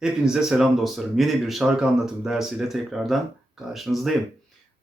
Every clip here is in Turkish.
Hepinize selam dostlarım. Yeni bir şarkı anlatım dersiyle tekrardan karşınızdayım.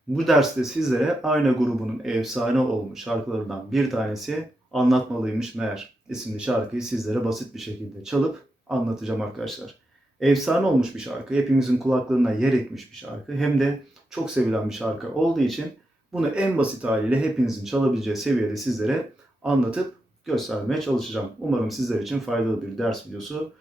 Bu derste sizlere Ayna grubunun efsane olmuş şarkılarından bir tanesi Anlatmalıymış Meğer isimli şarkıyı sizlere basit bir şekilde çalıp anlatacağım arkadaşlar. Efsane olmuş bir şarkı, hepimizin kulaklarına yer etmiş bir şarkı. Hem de çok sevilen bir şarkı olduğu için bunu en basit haliyle hepinizin çalabileceği seviyede sizlere anlatıp göstermeye çalışacağım. Umarım sizler için faydalı bir ders videosu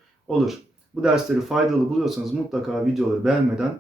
olur. Bu dersleri faydalı buluyorsanız mutlaka videoları beğenmeden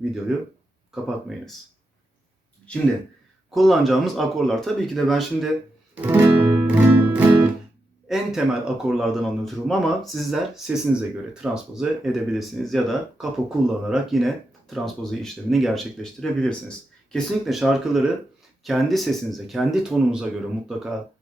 videoyu kapatmayınız. Şimdi kullanacağımız akorlar. Tabii ki de ben şimdi en temel akorlardan anlatıyorum ama sizler sesinize göre transpoze edebilirsiniz ya da kapı kullanarak yine transpoze işlemini gerçekleştirebilirsiniz. Kesinlikle şarkıları kendi sesinize, kendi tonunuza göre mutlaka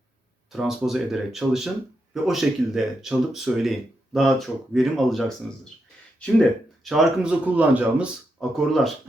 transpoze ederek çalışın ve o şekilde çalıp söyleyin. Daha çok verim alacaksınızdır. Şimdi şarkımızda kullanacağımız akorlar.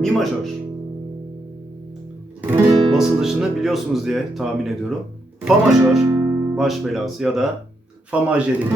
Mi majör. Basılışını biliyorsunuz diye tahmin ediyorum. Fa majör, baş belası ya da fa majedili.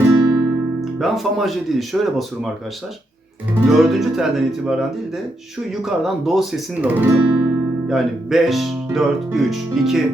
Ben fa majedili şöyle basıyorum arkadaşlar. Dördüncü telden itibaren değil de şu yukarıdan do sesini de alıyorum. Yani 5, 4, 3, 2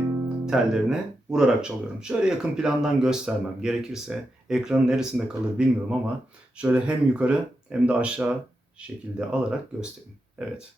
tellerine vurarak çalıyorum. Şöyle yakın plandan göstermem gerekirse ekranın neresinde kalır bilmiyorum ama şöyle hem yukarı hem de aşağı şekilde alarak göstereyim. Evet.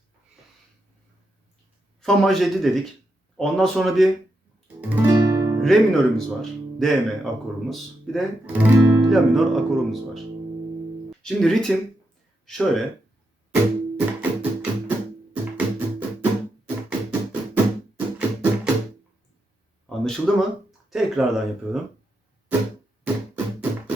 Fa majedi dedik. Ondan sonra bir re minörümüz var. D M akorumuz. Bir de la minör akorumuz var. Şimdi ritim şöyle. Anlaşıldı mı? Tekrardan yapıyorum.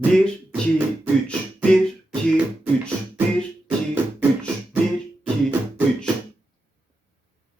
1 2 3 1 2 3 1 2 3 1 2 3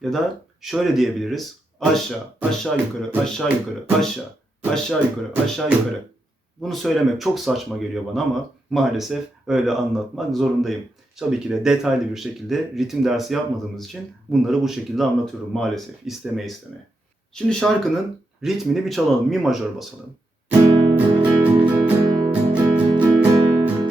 Ya da şöyle diyebiliriz. Aşağı, aşağı yukarı, aşağı yukarı, aşağı, aşağı yukarı, aşağı yukarı. Bunu söylemek çok saçma geliyor bana ama maalesef öyle anlatmak zorundayım. Tabii ki de detaylı bir şekilde ritim dersi yapmadığımız için bunları bu şekilde anlatıyorum maalesef isteme isteme. Şimdi şarkının ritmini bir çalalım. Mi majör basalım.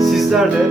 Sizler de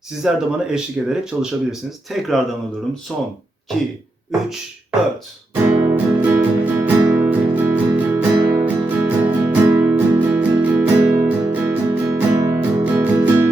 Sizler de bana eşlik ederek çalışabilirsiniz. Tekrardan alıyorum. Son 2 3 4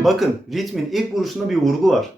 Bakın ritmin ilk vuruşunda bir vurgu var.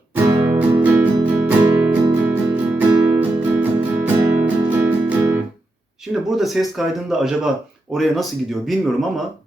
Şimdi burada ses kaydında acaba oraya nasıl gidiyor bilmiyorum ama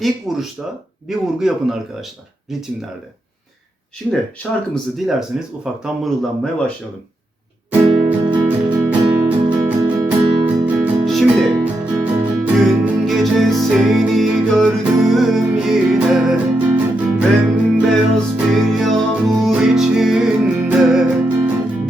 ilk vuruşta bir vurgu yapın arkadaşlar ritimlerde. Şimdi şarkımızı dilerseniz ufaktan mırıldanmaya başlayalım. Şimdi Dün gece seni gördüm yine Bembeyaz bir yağmur içinde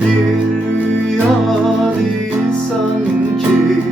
Bir rüya değil sanki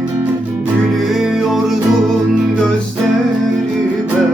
Gülüyordun gözlerime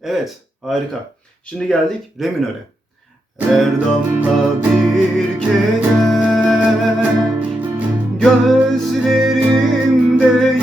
Evet harika. Şimdi geldik re minöre. Her damla bir keder Gözlerimde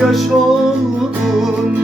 yaş oldun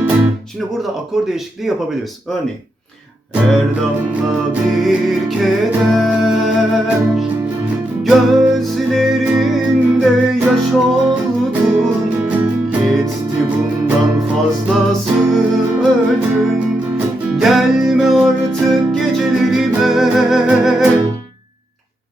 Şimdi burada akor değişikliği yapabiliriz. Örneğin Her damla bir keder Gözlerinde yaş oldun Yetti bundan fazlası ölüm Gelme artık gecelerime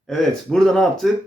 Evet burada ne yaptık?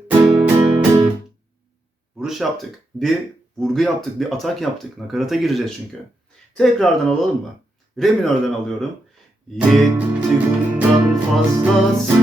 Vuruş yaptık. Bir vurgu yaptık, bir atak yaptık. Nakarata gireceğiz çünkü. Tekrardan alalım mı? Re minörden alıyorum. Yetti bundan fazlası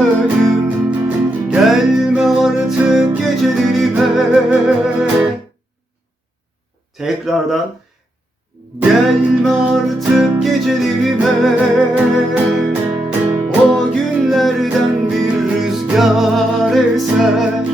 ölüm. Gelme artık gecelerime Tekrardan Gelme artık gecelerime O günlerden bir rüzgar eser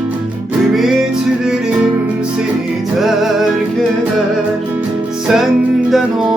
Ümitlerim seni terk eder. Senden o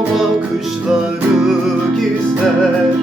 gözler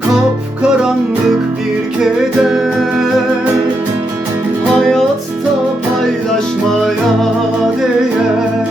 Kapkaranlık bir keder. Hayatta paylaşmaya değer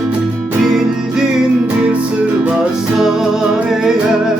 Bildiğin bir sır varsa eğer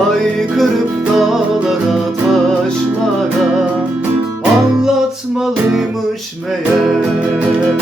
Aykırıp dağlara taşlara Anlatmalıymış meğer.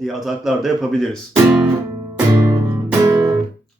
Diye ataklar da yapabiliriz.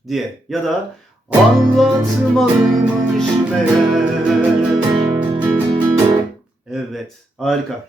Diye ya da anlatmalıymış meğer. Evet, harika.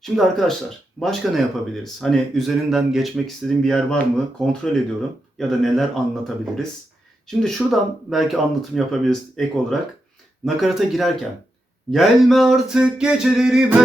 Şimdi arkadaşlar, başka ne yapabiliriz? Hani üzerinden geçmek istediğim bir yer var mı? Kontrol ediyorum. Ya da neler anlatabiliriz? Şimdi şuradan belki anlatım yapabiliriz ek olarak. Nakarata girerken. Gelme artık gecelerime.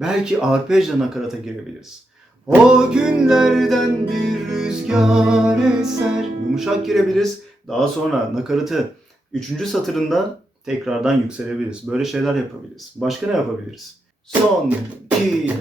Belki arpejle nakarata girebiliriz. O günlerden bir rüzgar eser. Yumuşak girebiliriz. Daha sonra nakaratı üçüncü satırında tekrardan yükselebiliriz. Böyle şeyler yapabiliriz. Başka ne yapabiliriz? Son, iki,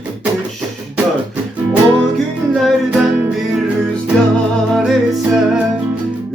üç, dört. O günlerden bir rüzgar eser.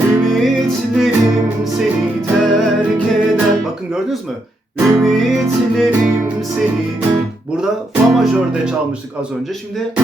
Ümitlerim seni terk eder. Bakın gördünüz mü? Ümitlerim seni. Burada fa majörde çalmıştık az önce. Şimdi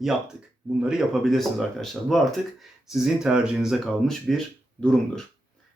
yaptık. Bunları yapabilirsiniz arkadaşlar. Bu artık sizin tercihinize kalmış bir durumdur.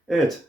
Evet,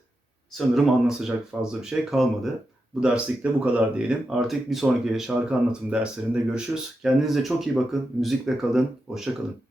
sanırım anlatacak fazla bir şey kalmadı. Bu derslikte bu kadar diyelim. Artık bir sonraki şarkı anlatım derslerinde görüşürüz. Kendinize çok iyi bakın. Müzikle kalın. Hoşça kalın.